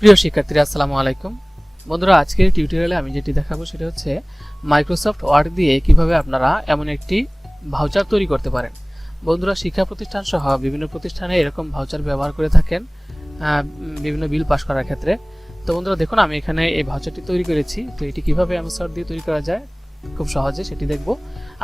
প্রিয় শিক্ষার্থীরা, আসসালামু আলাইকুম। বন্ধুরা, আজকের টিউটোরিয়ালে আমি যেটি দেখাবো সেটা হচ্ছে মাইক্রোসফট ওয়ার্ড দিয়ে কীভাবে আপনারা এমন একটি ভাউচার তৈরি করতে পারেন। বন্ধুরা, শিক্ষা প্রতিষ্ঠান সহ বিভিন্ন প্রতিষ্ঠানে এরকম ভাউচার ব্যবহার করে থাকেন বিভিন্ন বিল পাস করার ক্ষেত্রে। তো বন্ধুরা, দেখুন, আমি এখানে এই ভাউচারটি তৈরি করেছি। তো এটি কীভাবে অ্যামাসর দিয়ে তৈরি করা যায়? খুব সহজে সেটি দেখব।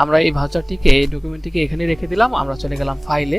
আমরা এই ভাউচারটিকে এই ডকুমেন্টটিকে এখানে রেখে দিলাম। আমরা চলে গেলাম ফাইলে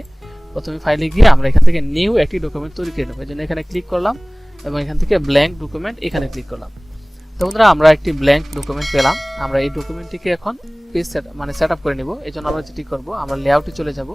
প্রথমে ফাইলে গিয়ে আমরা এখান থেকে নিউ একটি ডকুমেন্ট তৈরি করে নেব। এই জন্য এখানে ক্লিক করলাম। এবং এখান থেকে ব্ল্যাঙ্ক ডকুমেন্ট এখানে ক্লিক করলাম। তো বন্ধুরা, আমরা একটি ব্ল্যাঙ্ক ডকুমেন্ট পেলাম। আমরা এই ডকুমেন্টটিকে এখন পেজ সেট মানে সেট আপ করে নেব। এই জন্য আমরা যেটি করব, আমরা লেআউটে চলে যাব।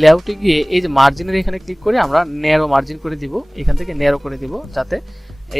লেআউটে গিয়ে এই যে মার্জিনের এখানে ক্লিক করে আমরা ন্যারো মার্জিন করে দিব। এখান থেকে ন্যারো করে দিব, যাতে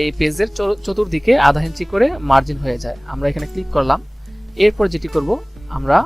এই পেজের চতুর্দিকে আধা ইঞ্চি করে মার্জিন হয়ে যায়। আমরা এখানে ক্লিক করলাম। এরপর যেটি করব, আমরা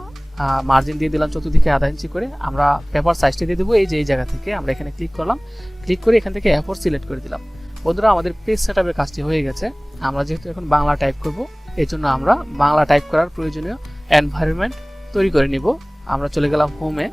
মার্জিন দিয়ে দিলাম চতুর্দিকে আধা ইঞ্চি করে। আমরা পেপার সাইজটা দিয়ে দেবো এই যে, এই জায়গা থেকে। আমরা এখানে ক্লিক করলাম। ক্লিক করে এখান থেকে অ্যাপর সিলেক্ট করে দিলাম। বন্ধুরা, আমাদের পেজ সেটআপের কাজটি হয়ে গেছে। আমরা যেহেতু এখন বাংলা টাইপ করব এই জন্য আমরা বাংলা টাইপ করার প্রয়োজনীয় এনভায়রনমেন্ট তৈরি করে নিব। আমরা চলে গেলাম হোমে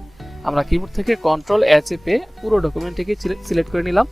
আমরা কিবোর্ড থেকে কন্ট্রোল এ পে পুরো ডকুমেন্টটিকে সিলেক্ট করে নিলাম।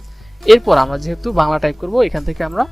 এরপর আমরা যেহেতু বাংলা টাইপ করব, এখান থেকে আমরা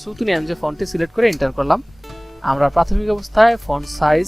সুতুনি এম যে ফন্টটি সিলেক্ট করে এন্টার করলাম। আমরা প্রাথমিক অবস্থায় ফন্ট সাইজ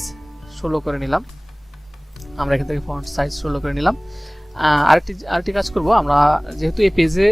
ষোলো করে নিলাম। আমরা এখান থেকে ফন্ট সাইজ ষোলো করে নিলাম। আরেকটি আরেকটি কাজ করব। আমরা যেহেতু এই পেজে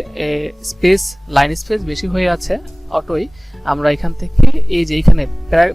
স্পেস লাইন স্পেস বেশি হয়ে আছে অটোই আমরা এখান থেকে এই যে এখানে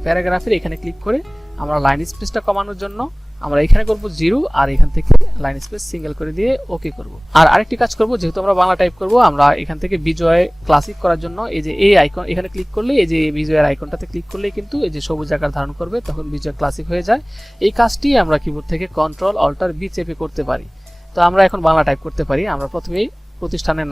প্যারাগ্রাফের এখানে ক্লিক করে আমরা লাইন স্পেসটা কমানোর জন্য আমরা এখানে করব জিরো আর এখান থেকে লাইন স্পেস সিঙ্গেল করে দিয়ে ওকে করব। আর আরেকটি কাজ করব, যেহেতু আমরা বাংলা টাইপ করব, আমরা এখান থেকে বিজয় ক্লাসিক করার জন্য এই যে এই আইকন এখানে ক্লিক করলে এই যে বিজয়ের আইকনটাতে ক্লিক করলে কিন্তু এই যে সবুজ আকার ধারণ করবে, তখন বিজয় ক্লাসিক হয়ে যায়। এই কাজটি আমরা কিবোর্ড থেকে কন্ট্রোল অল্টার বি চেপে করতে পারি। তো আমরা এখন বাংলা টাইপ করতে পারি। আমরা প্রথমেই প্রতিষ্ঠানের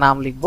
নাম লিখব।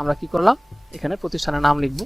আমরা কি করলাম? এখানে প্রতিষ্ঠানের নাম লিখব।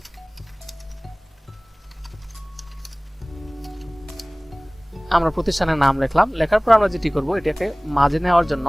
আমরা প্রতিষ্ঠানের নাম লিখলাম। লেখার পর আমরা যেটি করব, এটাকে মাঝে নেওয়ার জন্য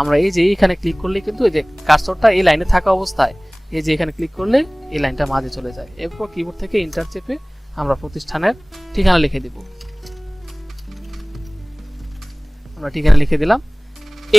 আমরা এই যে এইখানে ক্লিক করলে কিন্তু এই যে কার্সরটা এই লাইনে থাকা অবস্থায় এই যে এখানে ক্লিক করলে এই লাইনটা মাঝে চলে যায়। এরপর কিবোর্ড থেকে ইন্টার চেপে আমরা প্রতিষ্ঠানের ঠিকানা লিখে দিব। আমরা ঠিকানা লিখে দিলাম।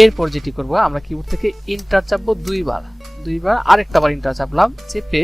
এরপর যেটি করব, আমরা কিবোর্ড থেকে ইন্টার চাপবো দুইবার। দুইবার আরেকটা বার ইন্টার চাপলাম, চেপে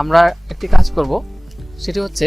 আমরা একটি কাজ করব, সেটি হচ্ছে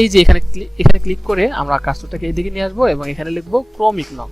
এই যে এখানে এখানে ক্লিক করে আমরা কাজটাকে এইদিকে নিয়ে আসব এবং এখানে লিখব ক্রমিক নং।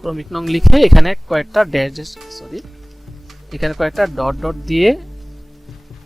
ক্রমিক নং লিখে এখানে কয়েকটা ড্যাশ সরি এখানে কয়েকটা ডট ডট দিয়ে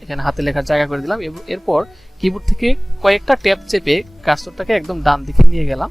এখানে হাতে লেখার জায়গা করে দিলাম এবং এরপর কিবোর্ড থেকে কয়েকটা ট্যাব চেপে কাজটাকে একদম ডান দিকে নিয়ে গেলাম,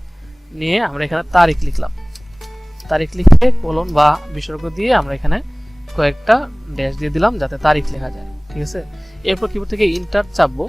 নিয়ে আমরা এখানে তারিখ লিখলাম। তারিখ লিখে কলন বা বিসর্গ দিয়ে আমরা এখানে কয়েকটা ড্যাশ দিয়ে দিলাম যাতে তারিখ লেখা যায়, ঠিক আছে? এরপর কিবোর্ড থেকে ইন্টার চাপবো?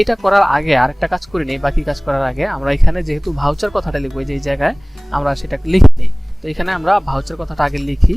এটা করার আগে আরেকটা কাজ করে নিই, বাকি কাজ করার আগে আমরা এখানে যেহেতু ভাউচার কথাটা লিখব যে জায়গায় আমরা সেটা লিখে নিই তো এখানে আমরা ভাউচার কথাটা আগে লিখি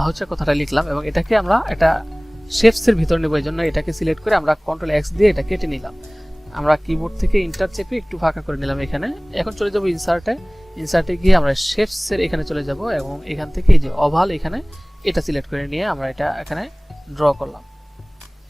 ভাউচার কথাটা লিখলাম এবং এটাকে আমরা একটা শেপসের ভিতর নেব, এই জন্য এটাকে সিলেক্ট করে আমরা কন্ট্রোল এক্স দিয়ে এটা কেটে নিলাম। আমরা কিবোর্ড থেকে ইন্টার চেপে একটু ফাঁকা করে নিলাম এখানে। এখন চলে যাব ইনসার্টে ইনসার্টে গিয়ে আমরা শেপসের এখানে চলে যাব এবং এখান থেকে এই যে অভাল এখানে এটা সিলেক্ট করে নিয়ে আমরা এটা এখানে ড্র করলাম।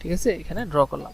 ঠিক আছে? এখানে ড্র করলাম।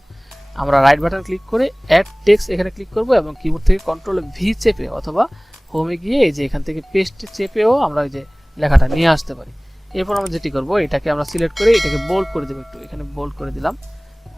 আমরা রাইট বাটন ক্লিক করে অ্যাড টেক্সট এখানে ক্লিক করব এবং কিবোর্ড থেকে কন্ট্রোল ভি চেপে অথবা হোমে গিয়ে এই যে এখান থেকে পেস্ট চেপেও আমরা এই যে লেখাটা নিয়ে আসতে পারি। এরপর আমরা যেটি করব, এটাকে আমরা সিলেক্ট করে এটাকে বোল্ড করে দেবো একটু। এখানে বোল্ড করে দিলাম।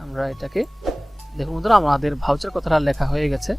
আমরা এটাকে দেখুন বন্ধুরা, আমাদের ভাউচার কথাটা লেখা হয়ে গেছে।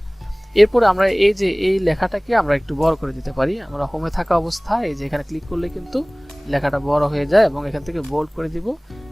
এরপরে আমরা এই যে এই লেখাটাকে আমরা একটু বড় করে দিতে পারি। আমরা হোমে থাকা অবস্থায় এই যে এখানে ক্লিক করলে কিন্তু লেখাটা বড় হয়ে যায় এবং এখান থেকে বোল্ড করে দিব।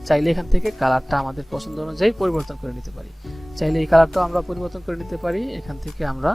চাইলে এখান থেকে কালারটা আমাদের পছন্দ অনুযায়ী পরিবর্তন করে নিতে পারি। চাইলে এই কালারটাও আমরা পরিবর্তন করে নিতে পারি। এখান থেকে আমরা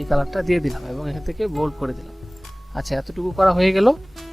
এই কালারটা দিয়ে দিলাম এবং এখান থেকে বোল্ড করে দিলাম। আচ্ছা এতটুকু করা হয়ে গেল।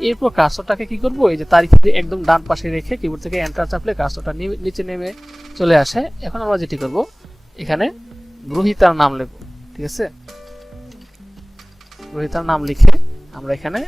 এরপর কার্সরটাকে কি করব? এই যে তারিখ একদম ডান পাশে রেখে কিবোর্ড থেকে এন্টার চাপলে কার্সরটা নিচে নেমে চলে আসে। এখন আমরা যেটি করব এখানে গ্রহিতার নাম লিখব, ঠিক আছে? গ্রহিতার নাম লিখে আমরা এখানে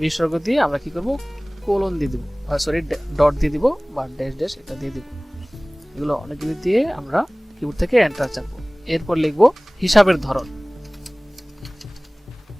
বিসর্গ দিয়ে আমরা কি করব? কোলন দিয়ে দিব সরি ডট দিয়ে দিব বা ড্যাশ ড্যাশ এটা দিয়ে দিব। এগুলো অনেকগুলি দিয়ে আমরা কিবোর্ড থেকে এন্টার চাপবো। এরপর লিখব হিসাবের ধরন।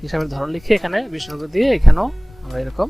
হিসাবের ধরন লিখে এখানে বিসর্গ দিয়ে এখানেও আমরা এরকম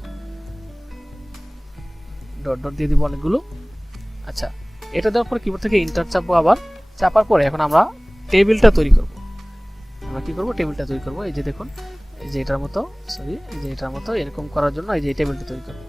ডট ডট দিয়ে দিব অনেকগুলো। আচ্ছা এটা দেওয়ার পর কিবোর্ড থেকে ইন্টার চাপবো আবার। চাপার পরে এখন আমরা টেবিলটা তৈরি করব। আমরা কি করব? টেবিলটা তৈরি করব। এই যে দেখুন, এই যে এটার মতো সরি এই যে এটার মতো, এরকম করার জন্য এই যে এই টেবিলটা তৈরি করব।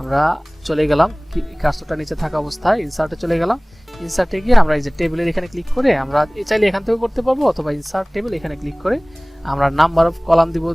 আমরা চলে গেলাম কার্সরটা নিচে থাকা অবস্থায় ইনসার্টে চলে গেলাম। ইনসার্টে গিয়ে আমরা এই যে টেবিলের এখানে ক্লিক করে আমরা চাইলে এখান থেকে করতে পারব, অথবা ইনসার্ট টেবিল এখানে ক্লিক করে আমরা নাম্বার অফ কলাম দিব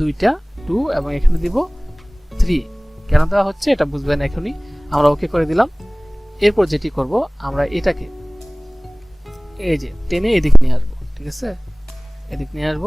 দুইটা টু এবং এখানে দিব থ্রি কেন দেওয়া হচ্ছে? এটা বুঝবেন এখনই। আমরা ওকে করে দিলাম। এরপর যেটি করব, আমরা এটাকে এই যে টেনে এদিক নিয়ে আসব, ঠিক আছে? এদিক নিয়ে আসব।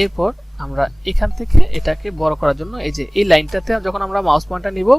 এরপর আমরা এখান থেকে এটাকে বড় করার জন্য এই যে এই লাইনটাতে যখন আমরা মাউস পয়েন্টার নিব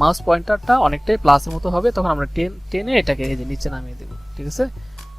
মাউস পয়েন্টারটা অনেকটাই প্লাসের মতো হবে, তখন আমরা টেন, টেনে এটাকে এই যে নিচে নামিয়ে দেবো, ঠিক আছে?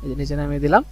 এই যে নিচে নামিয়ে দিলাম।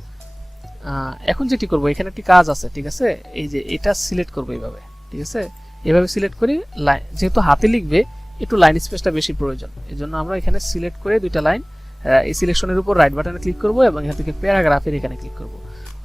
এখন যেটি করব, এখানে একটি কাজ আছে, ঠিক আছে? এই যে এটা সিলেক্ট করব এইভাবে, ঠিক আছে? এভাবে সিলেক্ট করি লাইন যেহেতু হাতে লিখবে, একটু লাইন স্পেসটা বেশি প্রয়োজন এই জন্য আমরা এখানে সিলেক্ট করে দুইটা লাইন এই সিলেকশনের উপর রাইট বাটনে ক্লিক করব এবং এখান থেকে প্যারাগ্রাফের এখানে ক্লিক করব।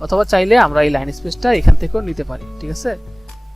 অথবা চাইলে আমরা এই লাইন স্পেসটা এখান থেকেও নিতে পারি, ঠিক আছে?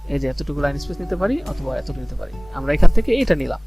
এই যে এতটুকু লাইন স্পেস নিতে পারি অথবা এতটুকু নিতে পারি। আমরা এখান থেকে এটা নিলাম।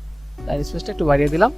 লাইন স্পেসটা একটু বাড়িয়ে দিলাম।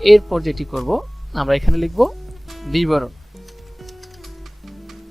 এরপর যেটি করব, আমরা এখানে লিখব বিবরণ।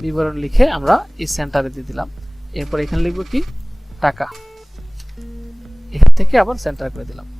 বিবরণ লিখে আমরা এই সেন্টারে দিয়ে দিলাম। এরপর এখানে লিখব কি? টাকা। এখান থেকে আবার সেন্টার করে দিলাম।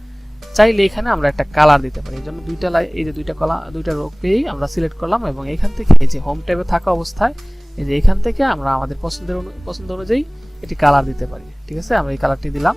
চাইলে এখানে আমরা একটা কালার দিতে পারি। এই জন্য দুইটা লাই, এই যে দুইটা কলা দুইটা রোগ পেয়েই আমরা সিলেক্ট করলাম এবং এখান থেকে এই যে হোম ট্যাবে থাকা অবস্থায় এই যে এখান থেকে আমরা আমাদের পছন্দের পছন্দ অনুযায়ী এটি কালার দিতে পারি। ঠিক আছে? আমরা এই কালারটি দিলাম।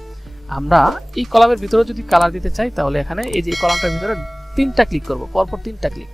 আমরা এই কলামের ভিতরে যদি কালার দিতে চাই তাহলে এখানে এই যে এই কলামটার ভিতরে তিনটা ক্লিক করব। পরপর তিনটা ক্লিক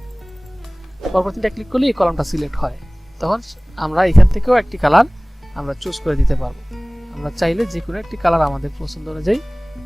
পরপর তিনটা ক্লিক করলে এই কলামটা সিলেক্ট হয়। তখন আমরা এখান থেকেও একটি কালার আমরা চুজ করে দিতে পারব। আমরা চাইলে যে কোনো একটি কালার আমাদের পছন্দ অনুযায়ী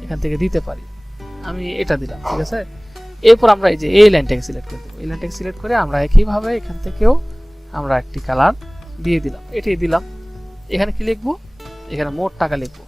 এখান থেকে দিতে পারি। আমি এটা দিলাম, ঠিক আছে? এরপর আমরা এই যে এই লাইনটাকে সিলেক্ট করে দেবো। এই লাইনটাকে সিলেক্ট করে আমরা একইভাবে এখান থেকেও আমরা একটি কালার দিয়ে দিলাম। এটাই দিলাম। এখানে কি লিখব? এখানে মোট টাকা লিখব।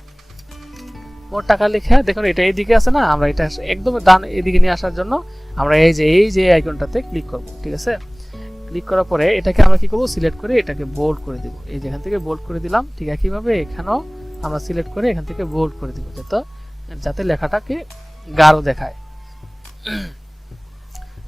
মোট টাকা লিখে, দেখুন, এটা এইদিকে আছে না? আমরা এটা একদম ডান এদিকে নিয়ে আসার জন্য আমরা এই যে এই যে আইকনটাতে ক্লিক করব, ঠিক আছে? ক্লিক করার পরে এটাকে আমরা কি করব? সিলেক্ট করে এটাকে বোল্ড করে দিব। এই যে এখান থেকে বোল্ড করে দিলাম, ঠিক একইভাবে এখানেও আমরা সিলেক্ট করে এখান থেকে বোল্ড করে দিব, যাতে যাতে লেখাটাকে গাঢ় দেখায়।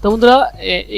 তো বন্ধুরা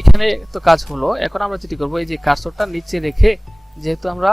এখানে তো কাজ হলো। এখন আমরা যেটি করব, এই যে কার্সরটা নিচে রেখে যেহেতু আমরা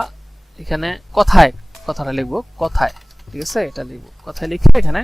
এখানে কথায়, কথাটা লিখব, কথায়, ঠিক আছে? এটা লিখব, কথায় লিখে এখানে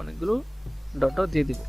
অনেকগুলো ডট দিয়ে দিব।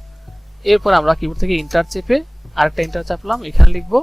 এরপর আমরা কিবোর্ড থেকে ইন্টার চেপে আরেকটা ইন্টার চাপলাম। এখানে লিখব,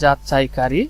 যাচাইকারী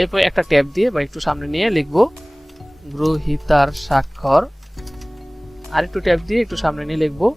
এরপর একটা ট্যাব দিয়ে বা একটু সামনে নিয়ে লিখব, গ্রহিতার স্বাক্ষর আর একটু ট্যাব দিয়ে একটু সামনে নিয়ে লিখব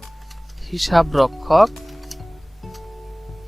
হিসাব রক্ষক।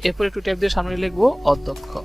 এরপর একটু ট্যাব দিয়ে সামনে লিখব অধ্যক্ষ।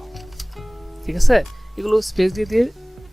ঠিক আছে? এগুলো স্পেস দিয়ে দিয়ে,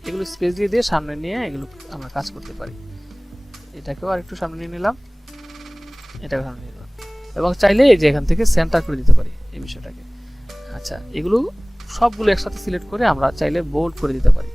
এগুলো স্পেস দিয়ে দিয়ে সামনে নিয়ে এগুলো আমরা কাজ করতে পারি। এটাকেও আর একটু সামনে নিয়ে নিলাম। এটাকে সামনে নিয়ে নিলাম। এবং চাইলে এই যে এখান থেকে সেন্টার করে দিতে পারি এই বিষয়টাকে। আচ্ছা এগুলো সবগুলো একসাথে সিলেক্ট করে আমরা চাইলে বোল্ড করে দিতে পারি।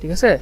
ঠিক আছে?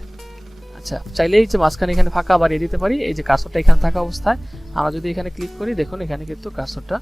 আচ্ছা চাইলে এই যে মাঝখানে এখানে ফাঁকা বাড়িয়ে দিতে পারি এই যে কার্সরটা এখানে থাকা অবস্থায় আমরা যদি এখানে ক্লিক করি দেখুন এখানে কিন্তু কার্সরটা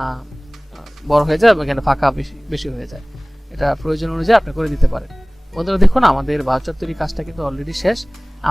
আহ, বড় হয়ে যায় এবং এখানে ফাঁকা বেশি বেশি হয়ে যায়। এটা প্রয়োজন অনুযায়ী আপনি করে দিতে পারেন। বন্ধুরা দেখুন আমাদের ভাউচার তৈরি কাজটা কিন্তু অলরেডি শেষ।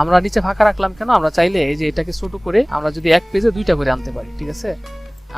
আমরা নিচে ফাঁকা রাখলাম কেন? আমরা চাইলে এই যে এটাকে ছোটো করে আমরা যদি এক পেজে দুইটা করে আনতে পারি ঠিক আছে?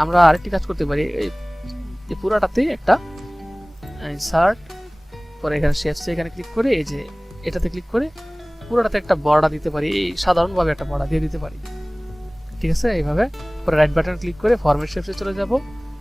আমরা আরেকটি কাজ করতে পারি এই পুরাটাতে একটা ইনসার্ট পরে এখানে শেপসে এখানে ক্লিক করে এই যে এটাতে ক্লিক করে পুরোটাতে একটা বর্ডার দিতে পারি, এই সাধারণভাবে একটা বর্ডার দিয়ে দিতে পারি। ঠিক আছে? এইভাবে পরে রাইট বাটন ক্লিক করে ফরম্যাট শেপসে চলে যাব।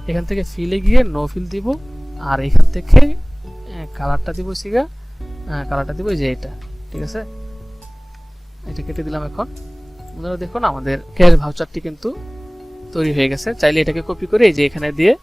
এখান থেকে ফিলে গিয়ে নো ফিল দিব। আর এখান থেকে কালারটা দিব সিগা কালারটা দিব যে এটা। ঠিক আছে? এটা কেটে দিলাম এখন। বন্ধুরা, দেখুন, আমাদের ক্যাশ ভাউচারটি কিন্তু তৈরি হয়ে গেছে। চাইলে এটাকে কপি করে এই যে এখানে দিয়ে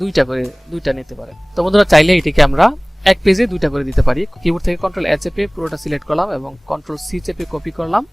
দুইটা করে, দুইটা নিতে পারেন। তো বন্ধুরা, চাইলে এটিকে আমরা এক পেজে দুইটা করে দিতে পারি। কিবোর্ড থেকে কন্ট্রোল এ চেপে পুরোটা সিলেক্ট করলাম এবং কন্ট্রোল সি চেপে কপি করলাম।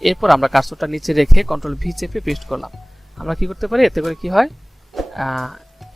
এরপর আমরা কার্সরটা নিচে রেখে কন্ট্রোল ভি চেপে পেস্ট করলাম। আমরা কি করতে পারি? এতে করে কি হয়?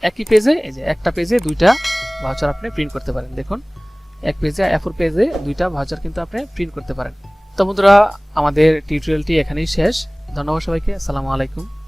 একই পেজে, এই যে একটা পেজে দুইটা ভাউচার আপনি প্রিন্ট করতে পারেন। দেখুন, এক পেজে এফোর পেজে দুইটা ভাউচার কিন্তু আপনি প্রিন্ট করতে পারেন। তো বন্ধুরা, আমাদের টিউটোরিয়ালটি এখানেই শেষ। ধন্যবাদ সবাইকে। আসসালামু আলাইকুম।